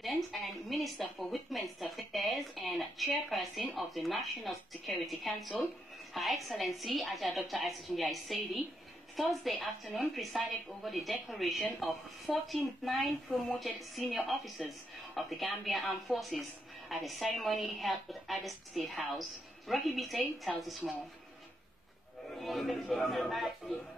President and Minister for Women's Affairs and Chairperson of the National Security Council, Her Excellency Aja Dr. Isatou Njie-Saidy, Thursday afternoon presided over the declaration of 49 promoted senior officers of the Gambia Armed Forces at a ceremony held at the State House. Rocky Bite tells us more.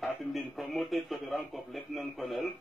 Having been promoted to the rank of Lieutenant Colonel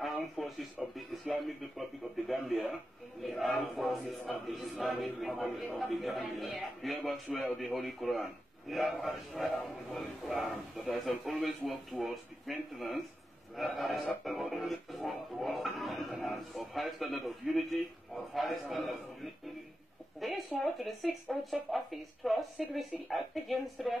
armed forces of the Islamic Republic of the Gambia. The armed forces of the Islamic Republic of the Gambia. Hereby swear of the Holy Quran. Hereby swear of the Holy Quran. That I shall always work towards the maintenance. That I shall always work towards the maintenance. Of high standard of unity. Of high standard of unity. They swore to the six oaths of office, trust, secrecy, allegiance to their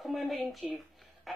commander-in-chief,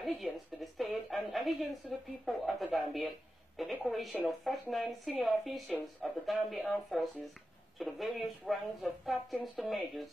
allegiance to the state, and allegiance to the people of the Gambia. The decoration of 49 senior officials of the Gambia Armed Forces to the various ranks of captains to majors,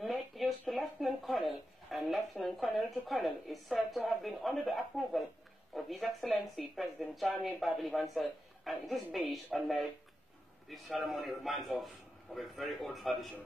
majors to lieutenant colonel, and lieutenant colonel to colonel is said to have been under the approval of His Excellency President Jammeh Babili Mansa, and it is based on merit. This ceremony reminds us of a very old tradition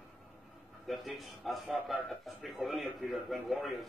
that dates as far back as pre-colonial period when warriors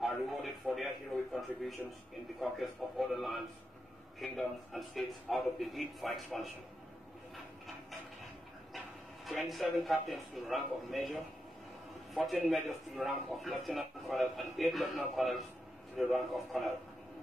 are rewarded for their heroic contributions in the conquest of other lands, kingdoms, and states out of the need for expansion. 27 captains to the rank of major, 14 majors to the rank of lieutenant colonel, and 8 lieutenant colonels to the rank of colonel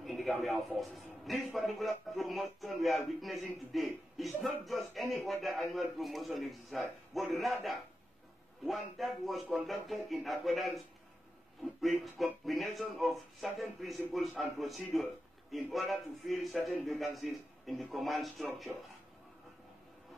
in the Gambian forces. This particular promotion we are witnessing today is not just any other annual promotion exercise, but rather one that was conducted in accordance with combination of certain principles and procedures in order to fill certain vacancies in the command structure.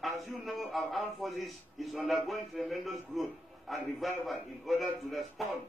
As you know, our armed forces is undergoing tremendous growth and revival in order to respond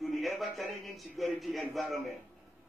to the ever-challenging security environment.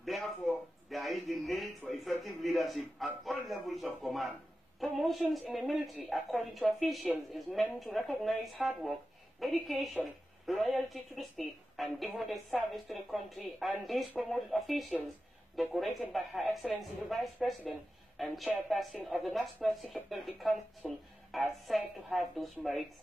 Therefore, there is the need for effective leadership at all levels of command. Promotions in the military, according to officials, is meant to recognize hard work, dedication, loyalty to the state, and devoted service to the country. And these promoted officials, decorated by Her Excellency the Vice President and Chairperson of the National Security Council, are said to have those merits.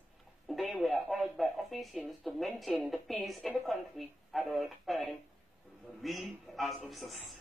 They were urged by officials to maintain the peace in the country at all times. We, as officers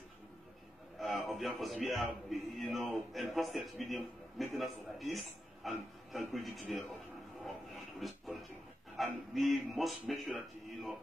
uh, of the Force, we are, you know, entrusted with the maintenance of peace and tranquility to the of, of this country. And we must make sure that, you know,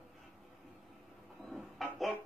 at all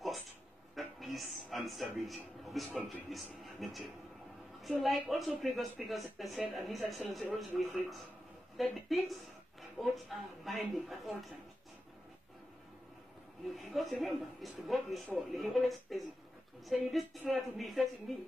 peace and stability of this country is maintained. So like also previous speakers have said, and His Excellency also reiterates, that these oaths are binding at all times. You, to remember, it's to God you swore. He always says it. Say you just swear to me, facing me,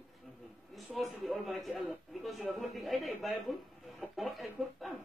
you swore to the Almighty Allah, because you are holding either a Bible or a Quran.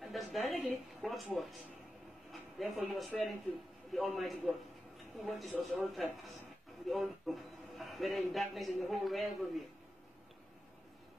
And that's directly God's words. Therefore you are swearing to the Almighty God, who watches us all times, the all know, whether in darkness, in the whole world, everywhere.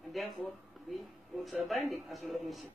And therefore, the oaths are binding, as we always say.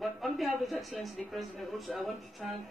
But on behalf of His Excellency the President, also I want to thank,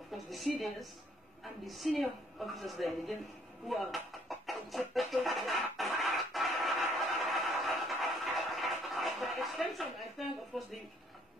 of course, the seniors and the senior officers there again, who are by extension, I thank, of course, the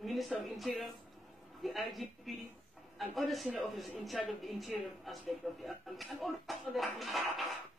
Minister of Interior, the IGP, and other senior officers in charge of the interior aspect of the army, and all other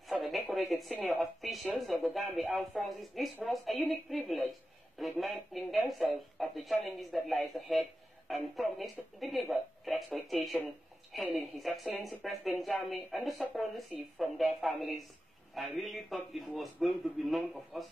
For the decorated senior officials of the Gambia Armed Forces, this was a unique privilege, reminding themselves of the challenges that lies ahead and promised to deliver to expectation, hailing His Excellency President Jammeh and the support received from their families. I really thought it was going to be none of us,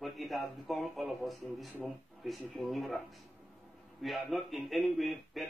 but it has become all of us in this room receiving new ranks. We are not in any way better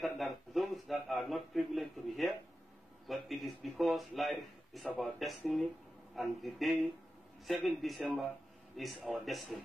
than those that are not privileged to be here, but it is because life is about destiny, and the day, 7 December, is our destiny.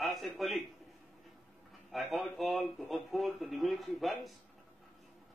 As a colleague, I urge all to uphold to the military values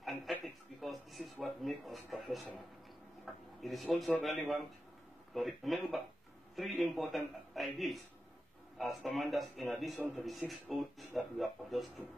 and ethics because this is what makes us professional. It is also relevant to remember three important ideals as commanders in addition to the six oaths that we have just took.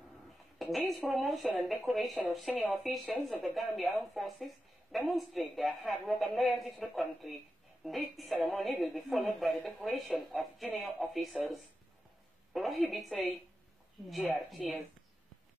This promotion and decoration of senior officials of the Gambia Armed Forces demonstrate their hard work and loyalty to the country. This ceremony will be followed by the decoration of junior officers. Rohibite GRTS.